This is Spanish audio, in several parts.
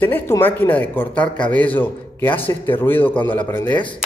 ¿Tenés tu máquina de cortar cabello que hace este ruido cuando la prendes?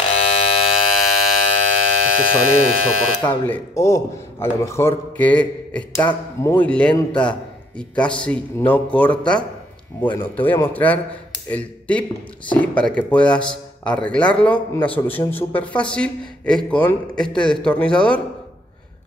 Este sonido insoportable. O a lo mejor que está muy lenta y casi no corta. Bueno, te voy a mostrar el tip, ¿sí? Para que puedas arreglarlo. Una solución súper fácil es con este destornillador.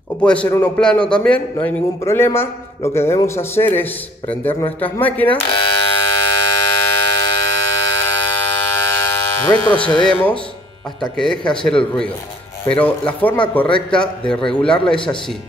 O puede ser uno plano también, no hay ningún problema. Lo que debemos hacer es prender nuestras máquinas. Retrocedemos hasta que deje de hacer el ruido. Pero la forma correcta de regularla es así.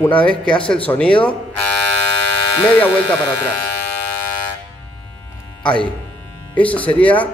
Una vez que hace el sonido, media vuelta para atrás. Ahí. Ese sería,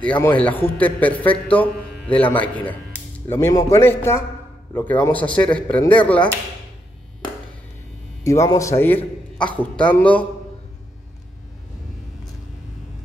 digamos, el ajuste perfecto de la máquina. Lo mismo con esta. Lo que vamos a hacer es prenderla y vamos a ir ajustando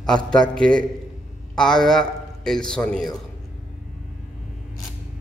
hasta que haga el sonido.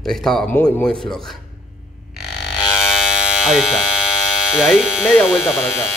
Estaba muy, muy floja. Ahí está. Y ahí media vuelta para atrás.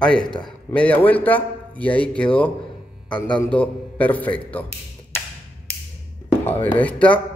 Ahí está. Media vuelta y ahí quedó andando perfecto. A ver esta.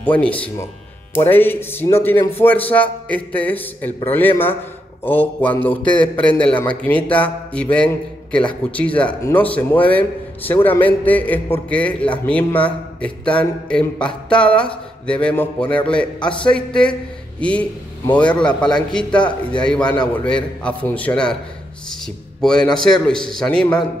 Buenísimo. Por ahí, si no tienen fuerza, este es el problema o cuando ustedes prenden la maquinita y ven que las cuchillas no se mueven, seguramente es porque las mismas están empastadas, debemos ponerle aceite y mover la palanquita y de ahí van a volver a funcionar. Si pueden hacerlo y si se animan,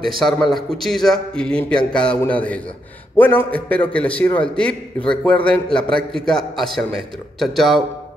desarman las cuchillas y limpian cada una de ellas. Bueno, espero que les sirva el tip y recuerden la práctica hacia el maestro. Chao, chao.